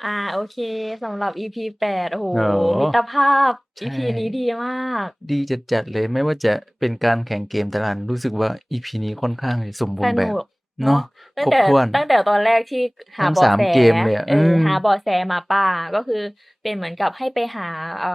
อ่า โอเคสำหรับ EP แปดโอ้โหโอ้ มิตรภาพ ใช่ EP นี้ดีมาก ดีจัดๆเลยไม่ว่าจะเป็นการแข่งเกมแต่ละอันรู้สึกว่า EP นี้ค่อนข้างสมบูสรณ์แบนุบกเนาะตั้คงรบแต่ถ้วนตั้งแต่ตอนแรกที่หาทั้งเบาะสามแสเกมเลยอะเอออืมหาเบาะแสหมาป่าก็คือเป็นเหมือนกับให้ไปหาเอ่อ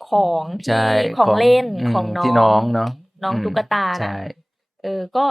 ของใช่ที่ของเล่นมของน้องที่น้องเนาะน้องอืมตุ๊กตาใช่ น่ะเออ ก็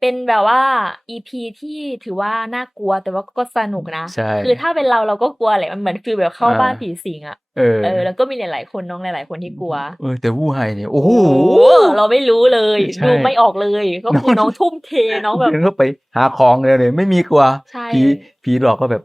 เป็นแบบว่า EP ที่ถือว่าน่ากลัวแต่ว่าก็สนุกนะ ใช่ คือถ้าเป็นเราเราก็กลัวแหละมันเหมือนฟีลแบบเข้าอ่าบ้านผีสิงอะ เออ เออ แล้วก็มีหลายๆคนน้องหลายๆคนที่กลัว เออ แต่วู้ไฮเนี่ย โอ้โหโอ้เราไม่รู้เลย ใช่ ดูไม่ออกเลย ก็คือน้องทุ่มเทน้องแบบ เดินเข้าไปหาของเลยเนี่ยไม่มีกลัว ใช่ผีผีหลอกก็แบบ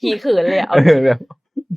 ผีเขินเลยอะเออแบบ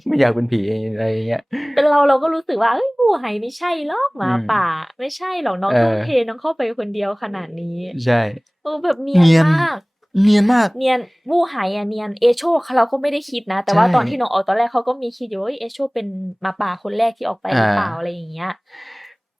ไม่อยากเป็นผีอะไรอย่างเงี้ยเป็นเราเราก็รู้สึกว่าเอ้ยผู้ไฮไม่ใช่หรอกหมาอืมป่า ไม่ใช่หรอกน้องเออทุ่มเทน้องเข้าไปคนเดียวขนาดนี้ ใช่เออแบบเนีเนียยนนมากเนียนมาก เนียนวู้ไฮอะเนียนเอโชเราก็ไม่ได้คิดนะ แต่ว่าใช่ตอนที่น้องออกตอนแรกเขาก็มีคิดอยู่ว่าเอ้ยเอโชเป็นหมาป่าคนแรกที่ออกไปหรือเปล่าอ่าอะไรอย่างเงี้ย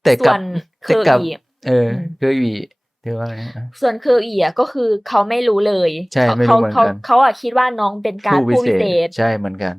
แต่ส่กัวบนเคแต่อร์กับอีเอออืมเคยอีเธอว่าไงอะส่วนเคอร์อีอะก็คือเขาไม่รู้เลยใช่เขาไม่รู้เขาเหมือนเขากันเขาอะคิดว่าน้องเป็นการดผู้วิเศษใช่เหมือนกัน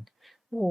โอ้โห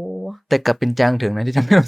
แต่กลับเป็นจางถึงนะที่ทำให้เรา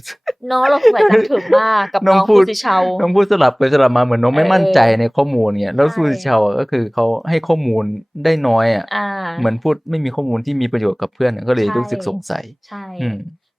น้องเราสงสัยจังถึงมากกับน้น้อองงพูฟูดซิเชาน้องพูดสลับไปสลับมาเหมือนน้องไม่เออมั่นใจในข้อมูลเนี่ยแล้วใช่ซูซิเชาอะก็คือเขาให้ข้อมูลได้น้อยอะอ่าเหมือนพูดไม่มีข้อมูลที่มีประโยชน์กับเพื่อนอะก็เลยใช่รู้สึกสงสัยใช่อืม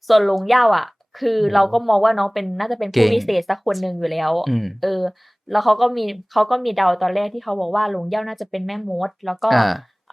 ส่วนหลงเย่าอะ คือโอ้เราก็มองว่าน้องเป็นน่าจะเป็นเก่ผู้งพิเศษสักคนหนึ่งอยู่แล้วอืมเออ แล้วเขาก็มีเขาก็มีเดาตอนแรกที่เขาบอกว่าหลงเย่าน่าจะเป็นแม่มด แล้วก็อ่า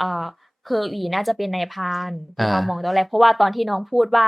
อ่า เคอร์อีน่าจะเป็นนายพรานที่อ่าเขามองตอนแรกเพราะว่าตอนที่น้องพูดว่า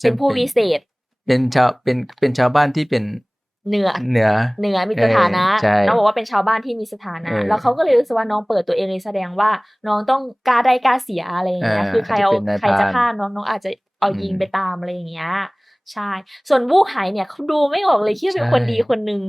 เป็นผู้จำเป็นวิเศษ เป็นชาวเป็นเป็นชาวบ้านที่เป็นเหนือเหนือเหนือมีเออสถานะใช่น้องบอกว่าเป็นชาวบ้านที่มีสถานะเออแล้วเขาก็เลยรู้สึกว่าน้องเปิดตัวเองเลยแสดงว่าน้องต้องกล้าได้กล้าเสียอะไรอย่างเงี้ยอ่าคือใครเอาอาจจะเป็นนายใครจะพรานฆ่าน้องน้องอาจจะเอาอืมยิงไปตามอะไรอย่างเงี้ยใช่ ส่วนวู้ไหเนี่ยเขาดูไม่ออกเลยคิดว่าเป็นใช่คนดีคนหนึ่ง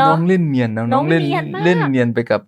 น้เนาะองเล่นเนียนนะน้น้อองงเล่นเนียนมากเล่นเนียนไปกับ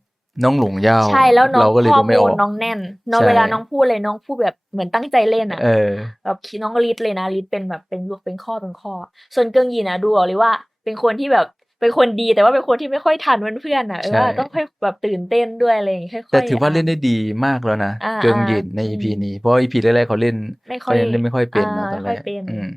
น้องหลงยาว ใช่แล้วน้องเราก็เลยข้อดูไม่อมูอลกน้องแน่น น้องใช่เวลาน้องพูดเลยน้องพูดแบบเหมือนตั้งใจเล่นอะเออแบบคิดน้องก็ลิดเลยนะลิดเป็นแบบเป็นลูกเป็นข้อเป็นข้อ ส่วนเกิงยีนะดูออกเลยว่า เป็นคนที่แบบเป็นคนดีแต่ว่าเป็นคนที่ไม่ค่อยทันเพื่อนๆอะเออใช่ว่าต้องค่อยแบบตื่นเต้นด้วยอะไรอย่างงี้ค่อยๆแต่ถือว่าะเล่นได้ดีมากแล้วนะอ่าเกิงอ่าหยินในอืม EP นี้เพราะ EP แรกๆเขาเล่นไม่ค่อยเขายังเล่นไม่ค่อยเป็นนะอ่าตอนแรไม่ค่อยกเป็นอืม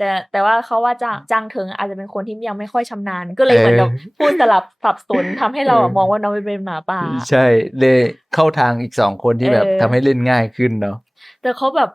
แต่แต่ว่าเขาว่าจางจางเถิงอาจจะเป็นคนที่ยังไม่ค่อยชำนาญ ก็เลยเหมือนเออกับพูดสลับสับสนทำให้เราอะเออมองว่าน้องเป็นหมาป่า ใช่เลยเข้าทางอีกสองคนที่แบบเออทำให้เล่นง่ายขึ้นเนาะแต่เขาแบบ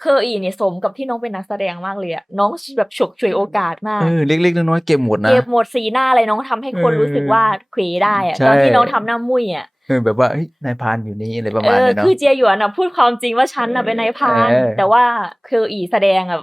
เคออีเนี่ยสมกับที่น้องเป็นนักแสดงมากเลยอะน้องแบบฉกฉวยโอกาสมากเออเล็กๆน้อยๆเก็บหมดนะเก็บหมดสีหน้าอะไรน้องทำให้คนเออรู้สึกว่าเขวได้อะใช่ตอนที่น้องทำหน้ามุ้ยอะเออแบบว่าเฮ้ยนายพรานอยู่นี่อะไรประเอมาณอนี้เนาะคือเจียหยวนอะพูดความจริงว่าฉันอะเป็นนายพรานเออแต่ว่าเคออีแสดงอะ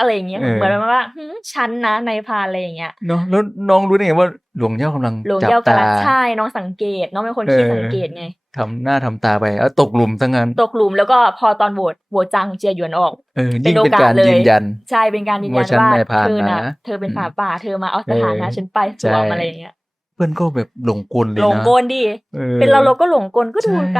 อืมอะไรอย่างเงี้ย เออ เหมือนประมาณว่าหืมฉันนะนายพรานอะไรอย่างเงี้ย เนาะแล้วน้องรู้ได้ไงว่าหลวงเจ้ากำลังหลวงจับเย้ากำตา ลังใช่น้องสังเกต น้องเป็นคนขี้เออ สังเกตไง ทำหน้าทำตาไปแล้วตกหลุมทั้งนั้น ตกหลุมแล้วก็พอตอนโหวตโหวตจังเจียหยวนออก เออเป็นยิ่งเป็นโอกาสการเลย ยืนยัน ใช่เป็นการยืนยันว่าฉันว่านายพรานเธอน่ะนะเธอเป็นอืมฝาป่าเธอมาเอาสถานะเออฉันไปสใช่วมอะไรอย่างเงี้ยเพื่อนก็แบบหลงกลเลยหลงนะกลดิออ เป็นเราเราก็หลงกลก็ดูใช่ ก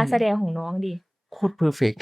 ารแสดงของน้องดิ โคตรเพอร์เฟก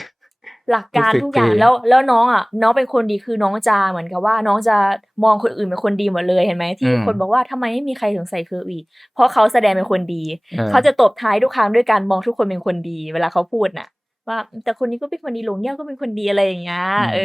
หลักการ Perfect ทุกอย่าง play แล้วแล้วน้องอะน้องเป็นคนดีคือน้องจะเหมือนกับว่าน้องจะมองคนอื่นเป็นคนดีหมดเลยเห็นไหมที่อืมคนบอกว่าทำไมไม่มีใครสงสัยคืออีกเพราะเขาแสดงเป็นคนดีออเขาจะตบท้ายทุกครั้งด้วยการมองทุกคนเป็นคนดี เวลาเขาพูดน่ะ ว่าแต่คนนี้ก็เป็นคนดีหลงเย่าก็เป็นคนดีอะไรอย่างเงี้ยเอ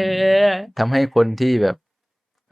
อทำให้คนที่แบบ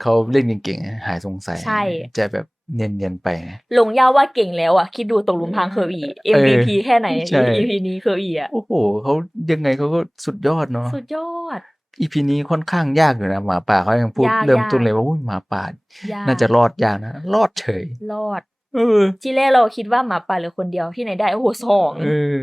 เขาเล่นเก่งๆหายสงสัย ใช่ จะแบบเนียนๆไปหลงเย่าว่าเก่งแล้วอะ คิดดูตกหลุมพรางเคอร์อีเออ MVP แค่ไหนใช่ EP นี้เคอร์อีอะ โอ้โหเขายังไงเขาก็สุดยอดเนาะ สุดยอดอีพีนี้ค่อนข้างยากอยู่นะหมาป่าเขายังพูดยากเริ่มยากต้นเลยว่าอุ้ยหมาป่ายากน่าจะรอดยากนะ รอดเฉย รอดเออที่แรกเราคิดว่าหมาป่าเหลือคนเดียวที่ไหนได้โอ้โหสองเออ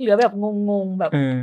เหลือแบบงงๆแบบเออ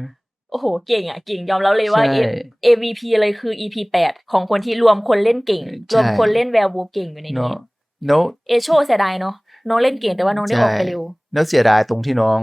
โอ้โห เก่งอะ เก่งยอมรับเลยว่าใช่ A- AVP เลยคือ EP แปดของคนที่รวมคนเล่นเก่งใช่รวมคนเล่นแวร์วูฟเก่งอยู่ในนี้เนาะแล้วเอโชเสียดายเนาะน้องเล่นเก่งแต่ว่าน้องได้ออกไปเร็วแล้วเสียดายตรงที่น้อง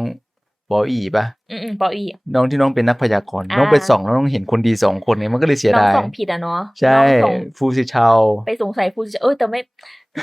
บออีปะอืมๆปออีน้องที่น้องเป็นนักพยากรณ์อ่าน้องไปส่องแล้วน้องเห็นคนดีสองคนเนี่ยมันก็เลยเสียน้องดายส่องผิดอะเนาะใช่น้องส่งฟูซิชาวไปสงสัยฟูจิเออแต่ไม่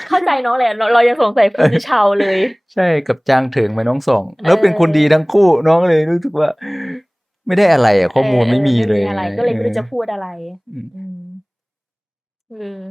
เข้าใจน้องแหละเราเรายังสงสัยฟูจิชาวเลย ใช่กับจางเถิงไปน้องส่อง แล้วเป็นคนดีทั้งคู่น้องเลยรู้สึกว่า ไม่ได้อะไรอะข้อมูลเไม่มีเลยอะไร ก็เลยไม่รู้ออจะพูดอะไรอืมอืมเออ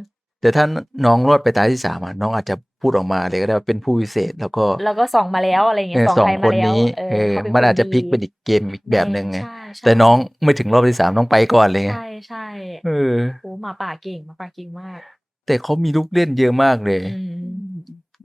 แต่ถ้าน้องรอดไปตาที่สามอะน้องอาจจะพูดออกมาเลยก็ได้ว่าเป็นผู้พิเศษ แล้วก็ แล้วก็ส่องมาแล้วอะไรเงี้เอยอส่องสองใครคมานแล้วนี้เออเออเขาเป็นมันอาจจะคพลิกเป็นดีอีกเกมอีกแบบหนึ่งไงใช่ใช่แต่น้องไม่ถึงรอบที่สามน้องไปก่อนเลยไงใช่ใช่เออโอ้หมาป่าเก่งหมาป่าเก่งมาก แต่เขามีลูกเล่นเยอะมากเลยอืม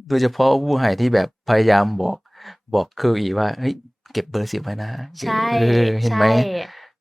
โดยเฉพาะผู้ใหายที่แบบพยายามบอก บอกเคอร์อีว่าเฮ้ย เก็บเบอร์สิบไว้นะใช่เออเห็นไหมใช่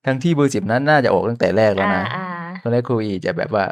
ทั้งที่เบอร์สิบนั้นน่าจะออกตั้งแต่แรกแล้วอ่านะอ่าตอนแรกเคอร์อีจะแบบว่า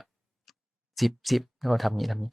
สิบสิบแล้วก็ทำอย่างนี้ทำอย่างนี้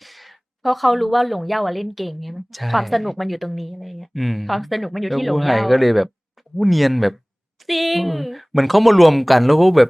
เพราะเขารู้ว่าหลงเย่าอะเล่นเก่งไงมั้งใช่ความสนุกมันอยู่ตรงนี้อะไรเงี้ยอืมความสนุกมันอยู่แล้วที่หลงผู้ใหายเย่าก็เลยแบบผู้เนียนแบบจริงเออเหมือนเขามารวมกันแล้วก็แบบ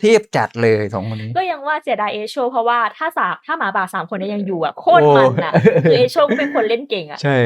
เทพจัดเลยสองคนนี้ ก็ยังว่าเสียดายเอโชเพราะว่าถ้าสามถ้าหมาป่าสามคนเนี้ยังอยู่อะโคตรโอ้มันอะคือเอโชก็เป็นคนเล่นเก่งอะใช่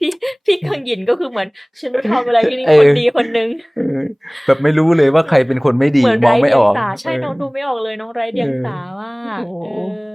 พี่พี่กังยินก็คือเหมือนฉันไม่ทำอะไรที่นี่เออคนดีคนนึงเออแบบไม่รู้เลยว่าใครเป็นคนไม่ดีเหมือนมองไร้ไม่เดีอยงอกสาใช่เออน้องดูไม่ออกเลยน้องไร้เดียงสามากโอ้โหเออ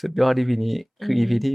สุดยอดอีพีนี้ คือมอีพีที่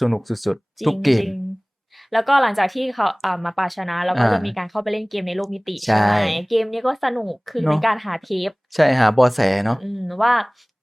สนุกสุดจริๆทุกงเกจมริงแล้วก็หลังจากที่เขาอ่ามาปาชนะเราก็อ่าจะมีการเข้าไปเล่นเกมในโลกมิติใช่ใช่ไหมเกมนี้ก็สนุกคือเนอะเป็นการหาเทป ใช่หาเบอแสเนาะอืมว่า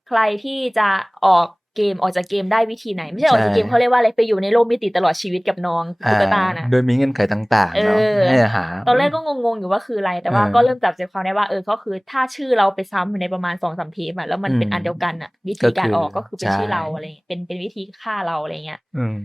ใครที่จะออก เกมออกจากเกมได้วิธีไหน ไม่ใช่ออกจากใช่เกมเขาเรียกว่าอะไรไปอยู่ในโลกมิติตลอดชีวิตกับน้องตุ๊กตานะโดยมีเงื่อนไขต่างๆเนาะเออให้หาตอนแรกก็งงๆอยู่ว่าคืออะไร แต่ว่าเออก็เริ่มจับใจความได้ว่าเออก็คือถ้าชื่อเราไปซ้ำอยู่ในประมาณสองสามเทปอะแล้วมันเป็นอืมอันเดียวกันอะวิก็ธีการคือออกก็คือเป็นใช่ชื่อเราอะไรเงี้ยเป็นเป็นวิธีฆ่าเราอะไรเงี้ยอืม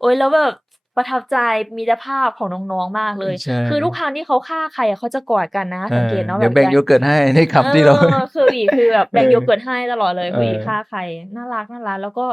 โอ้ยแล้วแบบ ประทับใจมีตรภาพของน้องๆมากเลยใช่คือทุกครั้งที่เขาฆ่าใครอะเขาจะกอดกันนะสังเกตเนาะเดี๋ยวแบ่งการโยเกิร์ตให้ในคำที่เราออคืออีกคือแบบแบ่งเออโยเกิร์ตให้ตลอดเลยคืออีกเออฆ่าใครน่ารักน่ารักแล้วก็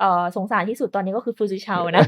เอ่อสงสารที่สุดตอนนี้ก็คือฟูจิเชานะ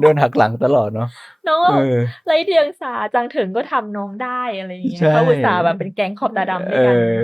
โดนหักหลังตลอดเนาะน้องเออไรเดียงสาจังเถิงก็ทำน้องได้อะไรอย่างเงี้ยใช่เขาอุตส่าห์แบบเป็นแก๊งขอบตาดำด้วยเอกันอ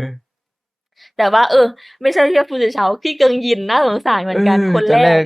แต่ว่า เออ ไม่ใช่แค่ฟูจิเชาพี่เกิงยินน่าสงสารเหมือนกันเออคนตอแรก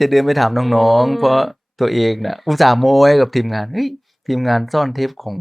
จะเดินไปถามน้องอืมๆเพราะ ตัวเองน่ะอุตส่าห์โม้ไว้กับทีมงานเฮ้ยทีมงานซ่อนเทปของ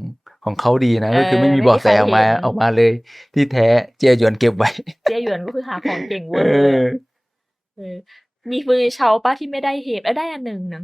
ของเขาดีนะ ก็คือไม่มีเบอกแสออกมาออกมาเลย ที่แท้เจียหยวนเก็บไว้ เจียหยวนก็คือหาของเก่งเวเออร์อเออมีฟูจิเชาป้าที่ไม่ได้เฮปเอ้ยได้อันหนึ่งนะ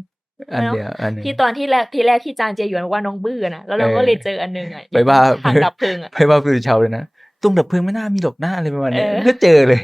อันเดียวอันหนึงที่ตอนที่แรกที่แรกที่จางเจียหยวนบอกว่าน้องบื้อนะแล้วเราเออก็เลยเจออันหนึงอะไปว่าทางดับเพลิงอะไปว่าคือชาวเลยนะตรงดับเพลิงไม่น่ามีหรอกหน้าอะไรประมาณเนี้ยเออก็เจอเลย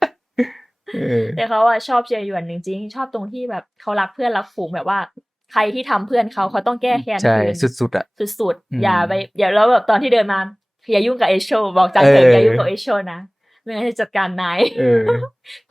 เออ แต่เขาอะชอบเจียหยวนจริงๆชอบตรงที่แบบเขารักเพื่อนรักฝูงแบบว่า ใครที่ทำเพื่อนเขาเขาต้องแก้แค้นใช่คืนสุดๆอะสุดอืมๆอย่าไปอย่าแล้วแบบตอนที่เดินมาอย่ายุ่งกับเอโชบอกจางเถิงเออออย่ายุ่งกับเอโชนะ ไม่งั้นจะจัดการนายเออ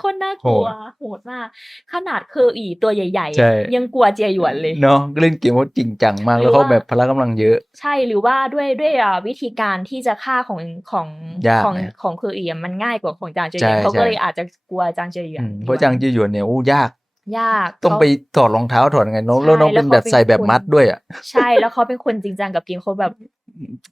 คนน่ากลัวโหดมาก ขนาดเคออีตัวใหญ่ใช่ๆยังกลัวเจียหยวนเลยเนาะก็เล่นเกมเขาจริงจังมากหรือแล้วเขาว่าแบบพละกำลังเยอะ ใช่หรือว่าด้วยด้วยอ่าวิธีการที่จะฆ่าของของยากของนะของเคออีอะมันง่ายกว่าของจางเจียหใช่ยวนเขาใช่ก็เลยอาจจะกลัวจางเจียหยวอืนมเพราะจางจีหยวนเนี่ยอู้ยากยากต้องเขาไปถอดรองเท้าถอดไงน้องใช่แล้วน้องแล้เป็วนแบบเขาเป็นใส่แบบคนมัดด้วยอะใช่แล้วเขาเป็นคนจริงจังกับเกมเขาแบบ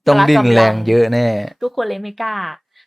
ต้องพละดิ้นกำลังแรงเยอะแน่ ทุกคนเลยไม่กล้า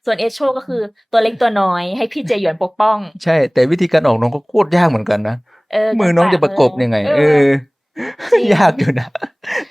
ส่วนเอชโชก็คือตัวเล็กตัวน้อยให้พี่เจหยวนปกป้อง ใช่ แต่วิธีการออกน้องก็โคตรยากเหมือนกันนะเออมือน้องจะประกบยังไง เออจริงยากอยู่นะ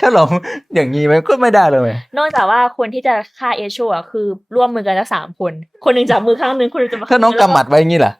ถ้าลองอย่างนี้มันก็ไม่ได้เลย นอกจากว่าคนที่จะฆ่าเอชโชอะคือร่วมมือกันทั้งสามคน คนหนึ่งจับมือข้างหนึงคนหนึงจะมาถ้าน้องกำหมัดไว้อย่างนี้ล่ะ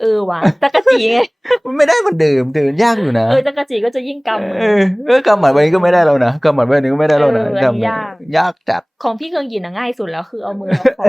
เออว่ะจักรจีไงมันไม่ได้เหมือนเดิมเดินยากอยู่นะเออจักรจีก็จะยิ่งกำมืเอออเออกำหมัดไว้ก็ไม่ได้แล้วนะกำหมัดไว้นี้ก็ไม่ได้แล้วนะเอออันนี้กำหมัดยากยากจัดของพี่เครื่องยินอะง่ายสุดแล้วคือเอามือล็อกคอ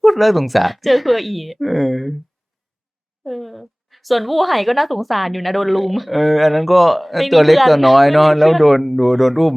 พูดเลิกสงสารเจอเครืออีเออเออส่วนวู้ไห่ก็น่าสงสารอยู่นะโดนลุม เออ อันนั้นก็ไม่มีตัวเล็กเพื่อนตัวน้อยเนาะไม่มีเพื่อนแล้วโดนโดนโดนอุ้ม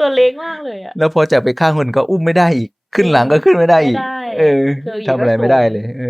ตัวเล็กมากเลยอะแล้วพอจะไปข้างคนก็อุ้มไม่ได้อีก ขึ้นหลังก็ขึ้นไม่ได้อีกไม่ได้เออเคออีทำอะไรก็สูงไม่ได้เลย เอ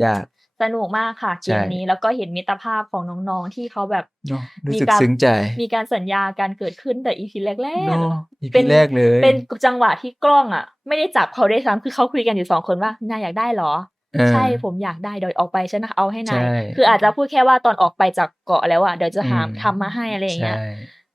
อ ยาก สนุกมากค่ะเกใช่มนี้แล้วก็เห็นมิตรภาพของน้องๆที่เขาแบบเนาะรู้มีสึกการซึ้งใจ มีการสัญญาการเกิดขึ้นแต่อีพีแรกเนาะอีเป็พีนแรกเลยๆเป็นจังหวะที่กล้องอะ ไม่ได้จับเขาได้วยซ้ำคือเขาคุยกันอยู่สองคนว่านายอยากได้เหรอเออใช่ผมอยากได้เดี๋ยวออกไปฉันเอาให้นายใช่คืออาจจะพูดแค่ว่าตอนออกไปจากเกาะแล้วอะเดี๋ยวจะหาอืมทำมาให้อะไรอย่างเงี้ยใช่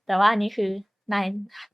แต่ว่าอันนี้คือนาย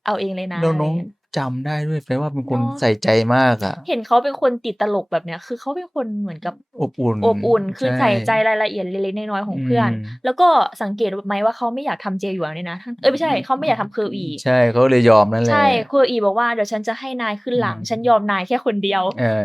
เอาเองเลยนะแล้วอะไรน้องเงี้ย จำได้ด้วยแปลว่าเป็นคนเนาะใส่ใจมากอะเห็นเขาเป็นคนติดตลกแบบเนี้ย คือเขาเป็นคนเหมือนกับอบอุ่นอบอุ่น คือช่ใส่ใจรายละเอียดเล็กๆน้อยๆของเพื่อนอืมแล้วก็สังเกตไหมว่าเขาไม่อยากทำเจหยวนเนี่ยนะทั้งเอ้ยไม่ใช่เขาไม่อยากทำเคอร์อีใช่เขาเลยยอมนั่นแหละ ใช่เคอร์อีบอกว่าเดี๋ยวฉันจะให้นายขึ้นหลัง อืม ฉันยอมนายแค่คนเดียว เออ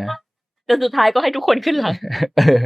แต่สุดท้ายก็ให้ทุกคนขึ้นหลังเออ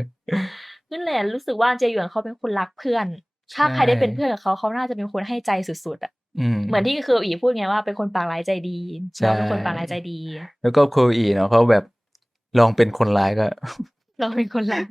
นั่นแหละรู้สึกว่าเจหยวนเขาเป็นคนรักเพื่อน ถ้าใช่ใครได้เป็นเพื่อนกับเขาเขาน่าจะเป็นคนให้ใจสุดๆอะอืม เหมือนที่เคอร์อีพูดไงว่าเป็นคนปากร้ายใจดีใช่เราเป็นคนปากร้ายใจดี แล้วก็โคอีเนาะเขาแบบลองเป็นคนร้ายก็เราเป็นคนรัก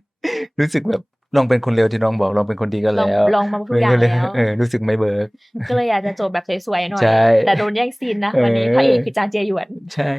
รู้สึกแบบลองเป็นคนเลวที่น้องบอกลองเป็นคนดีก็ลองแล้ว ลองมาทุกเป็นอย่างคนเลวแล้วเออรู้สึกไม่เบิร์กก็เลยอยากจะจบแบบสวยๆหน่อยใช่แต่โดนแย่งซีนนะเออวันนี้พระเอกคือจางเจหยวน ใช่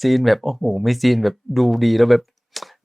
ซีนแบบโอ้โหมีซีนแบบดูดีแล้วแบบ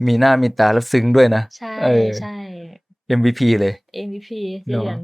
มีหน้ามีตาแล้วซึ้งด้วยนะ ใช่เออใช่ MVP เลย MVP เจเนอะหยวน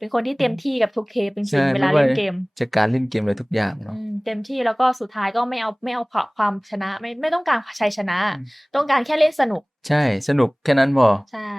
เป็นคนที่เต็มที่กับทุกเทปจริใช่งๆเวลาไม่ว่าเล่นเกมจากการเล่นเกมเลยทุกอย่างเนาะอืมเต็มที่แล้วก็สุดท้ายก็ไม่เอาไม่เอาความชนะไม่ไม่ต้องการชัยชนะอืมต้องการแค่เล่นสนุก ใช่สนุกแค่นั้นพอใช่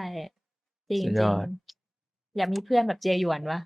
จริงสุดจยริองดอยากมีเพื่อนแบบเจหยวนวะ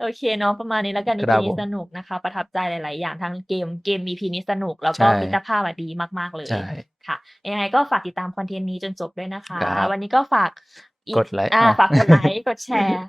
โอเคเนาะประมาณนี้แล้วกันค EP รับนี้ผมสนุกนะคะ ประทับใจหลาย ๆ อย่างทั้งเกมเกม EP นี้สนุก แล้วก็ใช่มิตรภาพอะดีมาก ๆ เลยใช่ค่ะยังไงก็ฝากติดตามคอนเทนต์นี้จนจบด้วยนะคะครับวันนี้ก็ฝากอี กดไลค์ฝากกดไลค์กดแชร์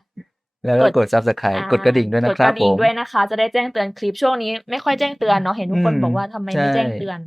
แล้วก็กด subscribe กดกระดิ่งด้วยนะครับผมกดกระดิ่งด้วยนะคะ จะได้แจ้งเตือนคลิปช่วงนี้ ไม่ค่อยแจ้งเตือนเนาะเห็นทุกคนบอกว่าทำไมไม่แจ้งเตือน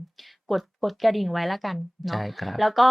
กดกดกระดิ่งไว้ละกันเนาะแล้วก็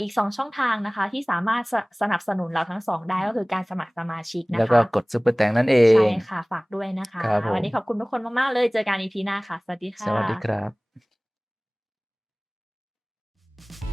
อีกสองช่องทางนะคะ ที่สามารถสนับสนุนเราทั้งสองได้ก็คือการสมัครสมาชิกนะคะแล้วก็กดซุปเปอร์แตงนั่นเองใช่ค่ะฝากด้วยนะคะวันนี้ขอบคุณทุกคนมาก ๆ เลยเจอกันอีพีหน้าค่ะ สวัสดีค่ะ สวัสดีครั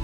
บ